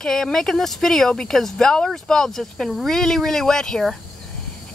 Okay, I'm making this video because Valor's bulbs, it's been really, really wet here.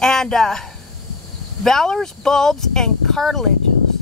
And uh, Valor's bulbs and cartilages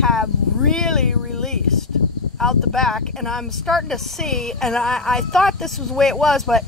have really released out the back. And I'm starting to see, and I, I thought this was the way it was, but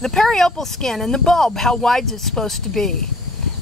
the periople skin and the bulb, how wide is it supposed to be?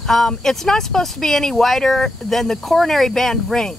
Um, it's not supposed to be any wider than the coronary band ring.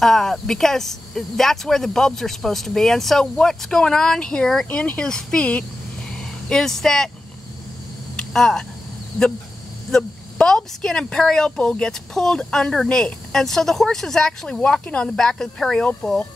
Uh, because that's where the bulbs are supposed to be. And so what's going on here in his feet is that uh, the the bulb skin and periople gets pulled underneath. And so the horse is actually walking on the back of the periople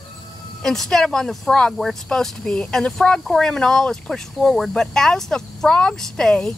instead of on the frog where it's supposed to be. And the frog corium and all is pushed forward. But as the frog stay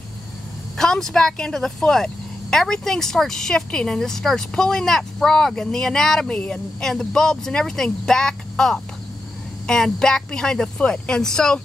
comes back into the foot, everything starts shifting and it starts pulling that frog and the anatomy and, and the bulbs and everything back up and back behind the foot. And so,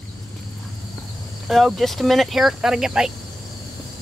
oh, just a minute here. Gotta get my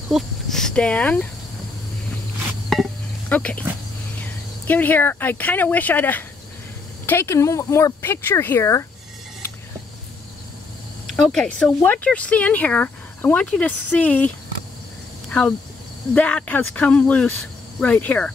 hoof stand. Okay, give it here. I kind of wish I'd have taken more, more picture here. Okay, so what you're seeing here, I want you to see how that has come loose right here.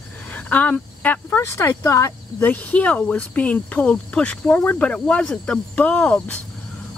Um, at first I thought the heel was being pulled, pushed forward, but it wasn't. The bulbs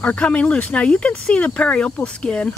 are coming loose. Now you can see the periople skin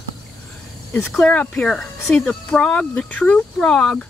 is clear up here. See the frog, the true frog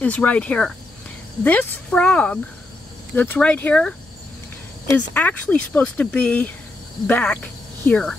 is right here. This frog that's right here is actually supposed to be back here.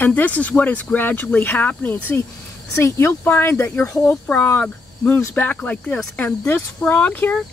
And this is what is gradually happening. See, See, you'll find that your whole frog moves back like this. And this frog here,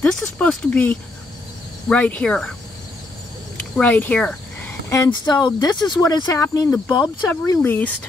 this is supposed to be right here. Right here. And so this is what is happening. The bulbs have released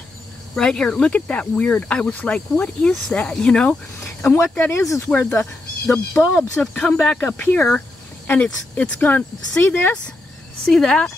right here. Look at that weird. I was like, what is that, you know? And what that is is where the, the bulbs have come back up here and it's it's gone. See this? See that?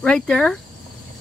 Right there?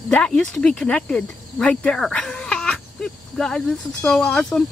That used to be connected right there. guys. This is so awesome.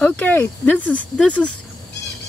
Okay, this is this is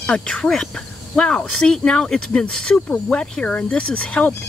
a trip. Wow, see now it's been super wet here and this has helped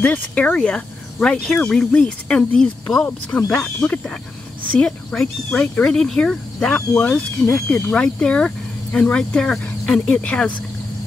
this area right here release and these bulbs come back. Look at that. See it right right right in here? That was connected right there and right there and it has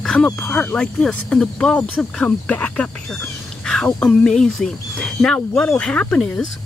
come apart like this and the bulbs have come back up here. How amazing. Now what'll happen is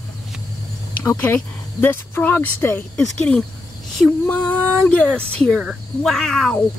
okay, this frog stay is getting humongous here. Wow.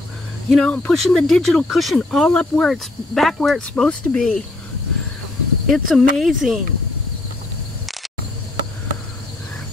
You know, I'm pushing the digital cushion all up where it's back where it's supposed to be. It's amazing.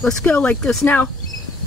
Let's go like this. Now,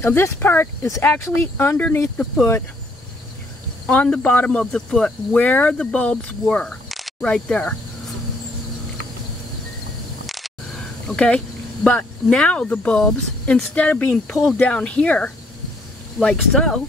now this part is actually underneath the foot on the bottom of the foot where the bulbs were. Right there. Okay? But now the bulbs, instead of being pulled down here, like so,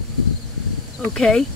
okay,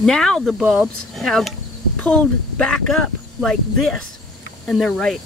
now the bulbs have pulled back up like this, and they're right.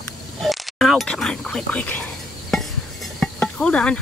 Oh, come on, quick, quick. Hold on.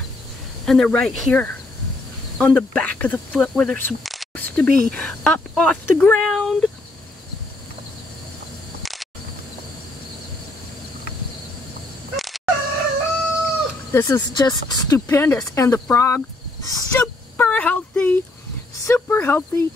And they're right here on the back of the foot where they're supposed to be, up off the ground. This is just stupendous. And the frog, super healthy, super healthy.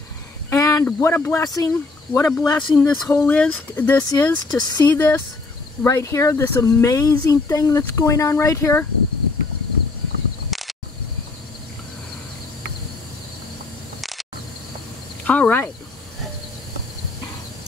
And what a blessing, what a blessing this whole is, this is to see this right here, this amazing thing that's going on right here. All right.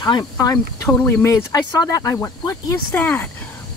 I'm, I'm totally amazed. I saw that and I went, what is that?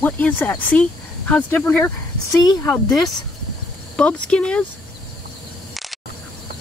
What is that? See how it's different here? See how this bulb skin is?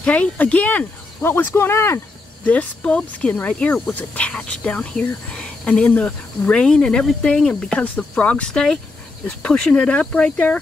Okay, again, what was going on? This bulb skin right here was attached down here. And in the rain and everything, and because the frog stay is pushing it up right there,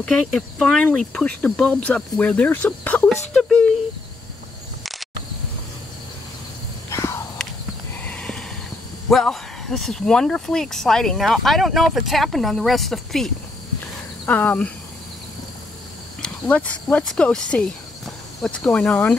okay, it finally pushed the bulbs up where they're supposed to be. Well, this is wonderfully exciting. Now, I don't know if it's happened on the rest of the feet. Um, let's let's go see what's going on.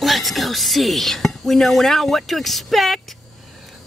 Let's go see. We know now what to expect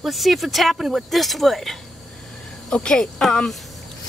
let's see if it's happening with this foot. Okay, um,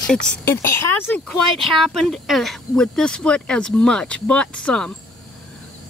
it's it hasn't quite happened uh, with this foot as much, but some.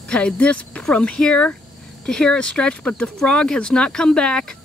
Okay, this from here to here is stretched, but the frog has not come back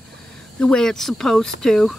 the way it's supposed to.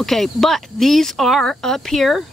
Okay, but these are up here.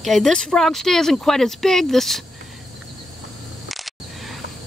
Okay, this frog stay isn't quite as big. This,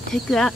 take that.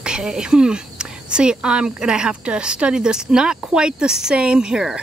Okay, hmm. See, I'm gonna have to study this. Not quite the same here.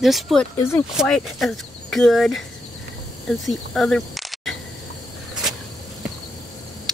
This foot isn't quite as good as the other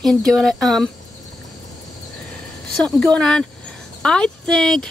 in doing it. Um, something going on. I think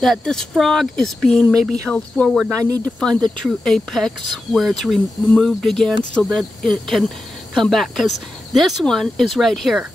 that this frog is being maybe held forward and I need to find the true apex where it's removed again so that it can come back because this one is right here.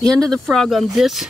The end of the frog on this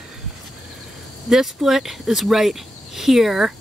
this foot is right here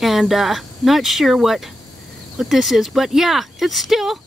and uh, not sure what what this is but yeah it's still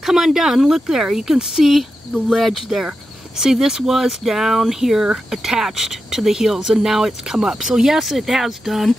come undone look there you can see the ledge there See, this was down here attached to the heels and now it's come up. So yes, it has done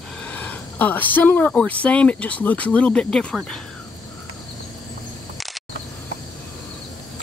uh, similar or same, it just looks a little bit different.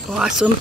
Awesome.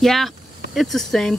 Yeah, it's the same.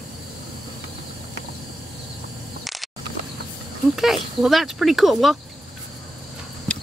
Okay, well that's pretty cool. Well,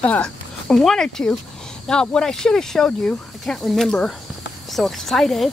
uh, I wanted to. Now, what I should have showed you, I can't remember, I'm so excited,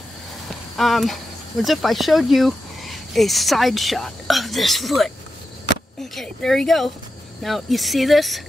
um, was if I showed you a side shot of this foot. Okay, there you go. Now, you see this?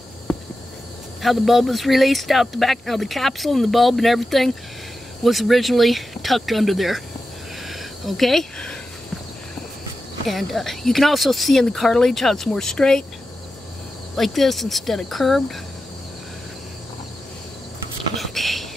How the bulb was released out the back. Now, the capsule and the bulb and everything was originally tucked under there. Okay? And uh, you can also see in the cartilage how it's more straight, like this instead of curved. Okay.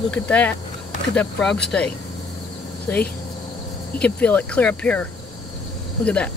Look at that. Look at that frog stay. See? You can feel it clear up here. Look at that.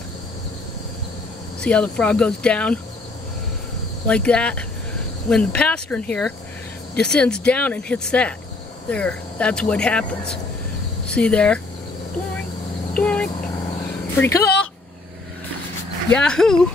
See how the frog goes down? Like that. When the pastern here descends down and hits that. There, that's what happens. See there? Pretty cool. Yahoo!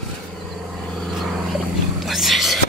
What's this?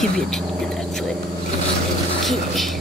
Give you that foot. Okay.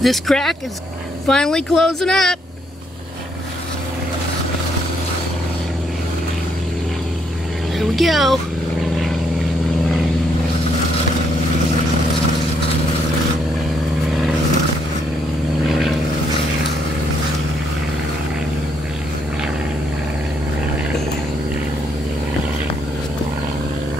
This crack is finally closing up. There we go.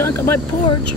Junk on my porch.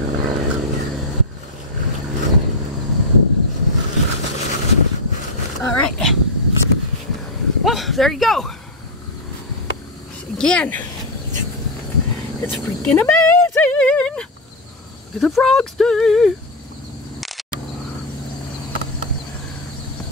All right. Well, there you go. Again, it's freaking amazing. Look at the frog stay.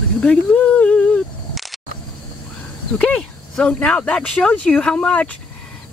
Look at the big foot. Okay, so now that shows you how much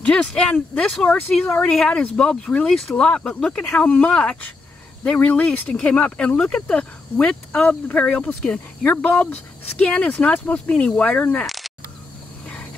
just, and this horse, he's already had his bulbs released a lot, but look at how much they released and came up. And look at the width of the periople skin. Your bulb's skin is not supposed to be any wider than that.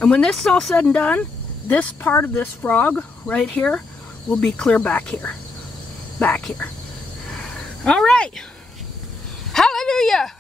And when this is all said and done, this part of this frog right here will be clear back here. Back here. All right. Hallelujah.